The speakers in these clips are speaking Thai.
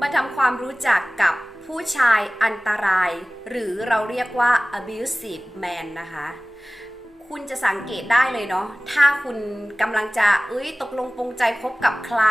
มาทำความรู้จักกับผู้ชายอันตราย หรือเราเรียกว่า abusive man นะคะ คุณจะสังเกตได้เลยเนาะถ้าคุณกำลังจะเอ้ยตกลงปรงใจคบกับใคร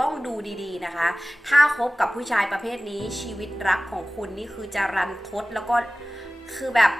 ต้องดูดีๆนะคะ ถ้าคบกับผู้ชายประเภทนี้ชีวิตรักของคุณนี่คือจะรันทดแล้วก็คือแบบ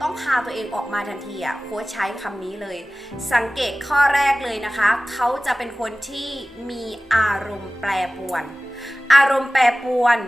ต้องพาตัวเองออกมาทันทีอะโค้ชใช้คำนี้เลย สังเกตข้อแรกเลยนะคะ เขาจะเป็นคนที่มีอารมณ์แปรปรวน อารมณ์แปรปรวน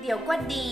เดี๋ยวก็ดี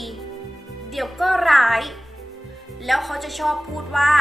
เดี๋ยวก็ร้าย แล้วเขาจะชอบพูดว่า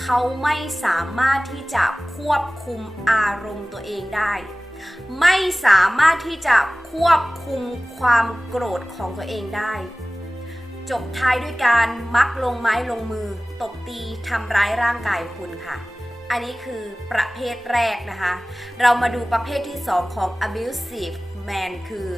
เขาไม่สามารถที่จะควบคุมอารมณ์ตัวเองได้ ไม่สามารถที่จะควบคุมความโกรธของตัวเองได้ จบท้ายด้วยการมักลงไม้ลงมือ ตบตีทำร้ายร่างกายคุณค่ะอันนี้คือประเภทแรกนะคะ เรามาดูประเภทที่ 2 ของ abusive แมนคือ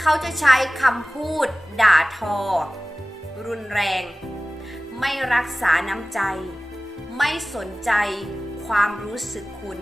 เขาจะใช้คำพูดด่าทอ รุนแรง ไม่รักษาน้ำใจ ไม่สนใจความรู้สึกคุณ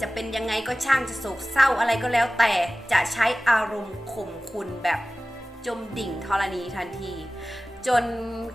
จะเป็นยังไงก็ช่างจะโศกเศร้าอะไรก็แล้วแต่จะใช้อารมณ์ข่มคุณแบบ จมดิ่งธรณีทันที จน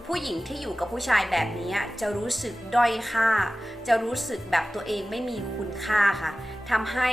ผู้หญิงที่อยู่กับผู้ชายแบบนี้จะรู้สึกด้อยค่า จะรู้สึกแบบตัวเองไม่มีคุณค่าค่ะทำให้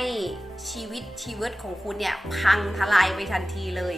ชีวิตชีวิตของคุณเนี่ยพังทลายไปทันทีเลย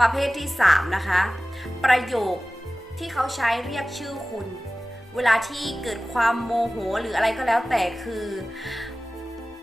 ประเภทที่ 3 นะคะ ประโยคที่เขาใช้เรียกชื่อคุณ เวลาที่เกิดความโมโหหรืออะไรก็แล้วแต่คือ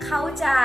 เขาจะ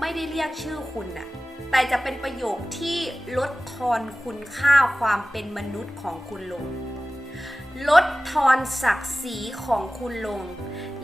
ไม่ได้เรียกชื่อคุณน่ะ แต่จะเป็นประโยคที่ลดทอนคุณค่าความเป็นมนุษย์ของคุณลง ลดทอนศักดิ์ศรีของคุณลง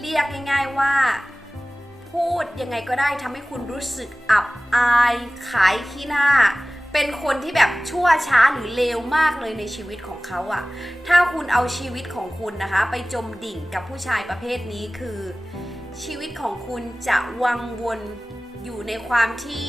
เรียกง่าย ๆว่า พูดยังไงก็ได้ทำให้คุณรู้สึกอับอาย ขายขี้หน้า เป็นคนที่แบบชั่วช้าหรือเลวมากเลยในชีวิตของเขาอะถ้าคุณเอาชีวิตของคุณนะคะ ไปจมดิ่งกับผู้ชายประเภทนี้คือ ชีวิตของคุณจะวังวนอยู่ในความที่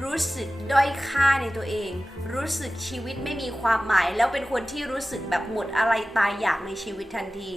รู้สึกด้อยค่าในตัวเอง รู้สึกชีวิตไม่มีความหมาย แล้วเป็นคนที่รู้สึกแบบหมดอะไรตายอยากในชีวิตทันที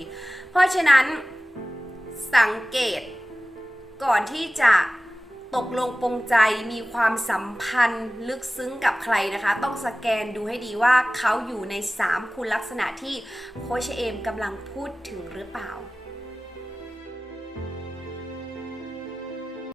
เพราะฉะนั้นสังเกตก่อนที่จะตกลงปรงใจมีความสัมพันธ์ลึกซึ้งกับใครนะคะ ต้องสแกนดูให้ดีว่าเขาอยู่ใน 3 คุณลักษณะที่โคชเอมกำลังพูดถึงหรือเปล่า